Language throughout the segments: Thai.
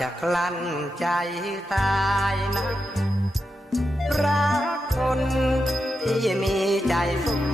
จะกลั้นใจตายนะรักคนที่มีใจฟุ่ม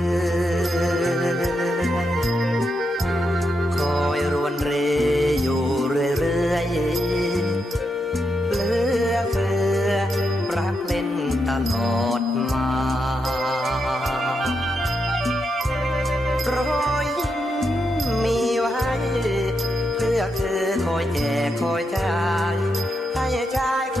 คือเธอคอยแก่คอยใจายให้ชาย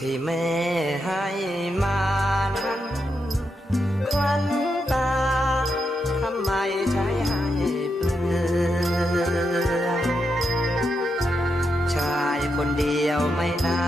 ที่แม่ให้มานั้นควันตาทำไมใช้ให้เปลืองชายคนเดียวไม่น่า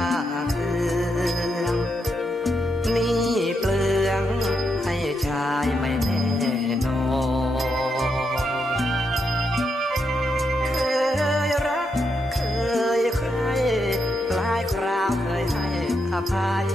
ภัย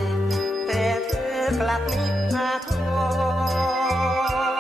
แต่เธอกลับมิมาโท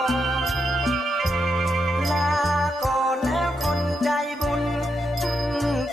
ษลาก่อนแล้วคนใจบุญ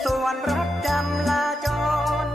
ส่วนรักจำลาจร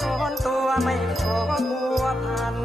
ถอนตัวไม่ขอบัวพัน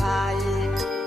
ภัย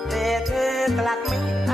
แต่เธอกลับไม่